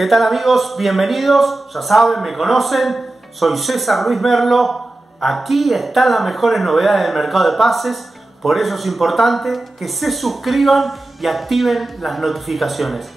¿Qué tal amigos? Bienvenidos, ya saben, me conocen, soy César Luis Merlo, aquí están las mejores novedades del mercado de pases, por eso es importante que se suscriban y activen las notificaciones.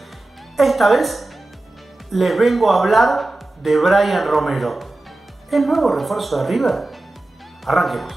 Esta vez les vengo a hablar de Brian Romero. ¿Es nuevo refuerzo de River? Arranquemos.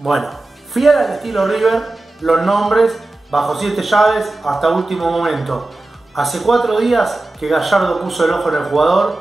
Bueno, fiel al estilo River, los nombres bajo siete llaves hasta último momento. Hace cuatro días que Gallardo puso el ojo en el jugador,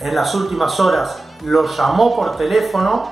en las últimas horas lo llamó por teléfono,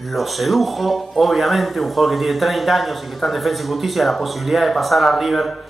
lo sedujo, obviamente un jugador que tiene 30 años y que está en defensa y justicia, la posibilidad de pasar a River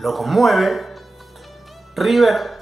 lo conmueve. River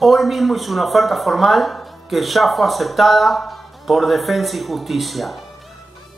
hoy mismo hizo una oferta formal que ya fue aceptada por defensa y justicia.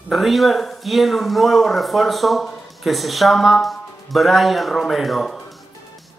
River tiene un nuevo refuerzo que se llama Brian Romero.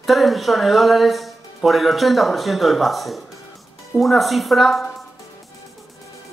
3 millones de dólares por el 80% del pase. Una cifra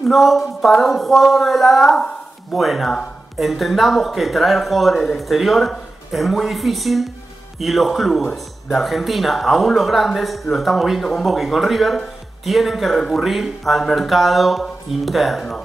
no para un jugador de la edad buena. Entendamos que traer jugadores del exterior es muy difícil y los clubes de Argentina, aún los grandes, lo estamos viendo con Boca y con River, tienen que recurrir al mercado interno.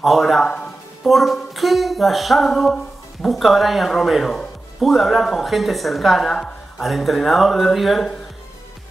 Ahora, ¿por qué Gallardo busca a Brian Romero. Pude hablar con gente cercana al entrenador de River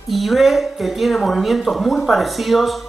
y ve que tiene movimientos muy parecidos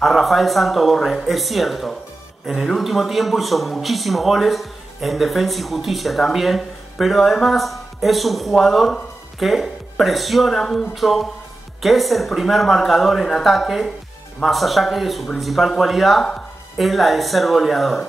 a Rafael Santo Borré. Es cierto, en el último tiempo hizo muchísimos goles en defensa y justicia también, pero además es un jugador que presiona mucho, que es el primer marcador en ataque, más allá que su principal cualidad es la de ser goleador.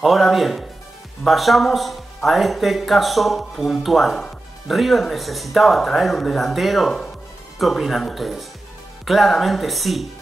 Ahora bien, Vayamos a este caso puntual. ¿River necesitaba traer un delantero? ¿Qué opinan ustedes? Claramente sí.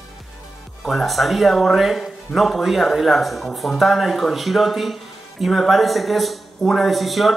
Con la salida de Borré no podía arreglarse con Fontana y con Girotti y me parece que es una decisión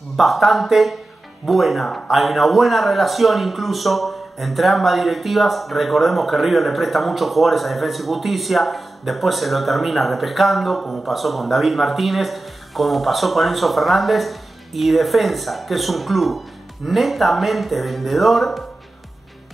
bastante buena. Hay una buena relación incluso entre ambas directivas. Recordemos que River le presta muchos jugadores a Defensa y Justicia, después se lo termina repescando, como pasó con David Martínez como pasó con Enzo Fernández, y Defensa, que es un club netamente vendedor,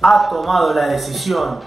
ha tomado la decisión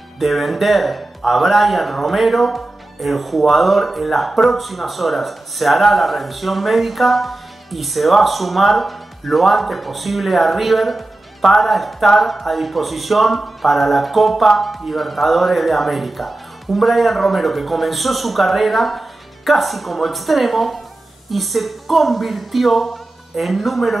de vender a Brian Romero. El jugador en las próximas horas se hará la revisión médica y se va a sumar lo antes posible a River para estar a disposición para la Copa Libertadores de América. Un Brian Romero que comenzó su carrera casi como extremo, y se convirtió en número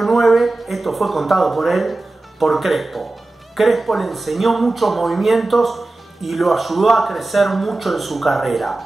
9, esto fue contado por él, por Crespo. Crespo le enseñó muchos movimientos y lo ayudó a crecer mucho en su carrera.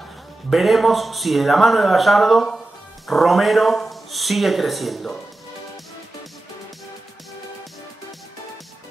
Veremos si de la mano de Gallardo Romero sigue creciendo.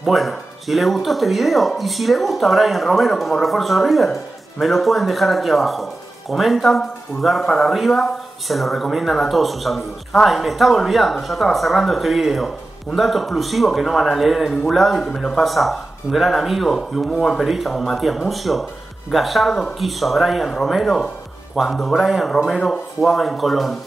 Bueno, si les gustó este video y si les gusta Brian Romero como refuerzo de River, me lo pueden dejar aquí abajo comentan, pulgar para arriba y se lo recomiendan a todos sus amigos. Ah, y me estaba olvidando, ya estaba cerrando este video. Un dato exclusivo que no van a leer en ningún lado y que me lo pasa un gran amigo y un muy buen periodista como Matías Mucio. Gallardo quiso a Brian Romero cuando Brian Romero jugaba en Colón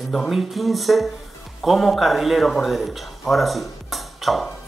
en 2015 como carrilero por derecha. Ahora sí, chao.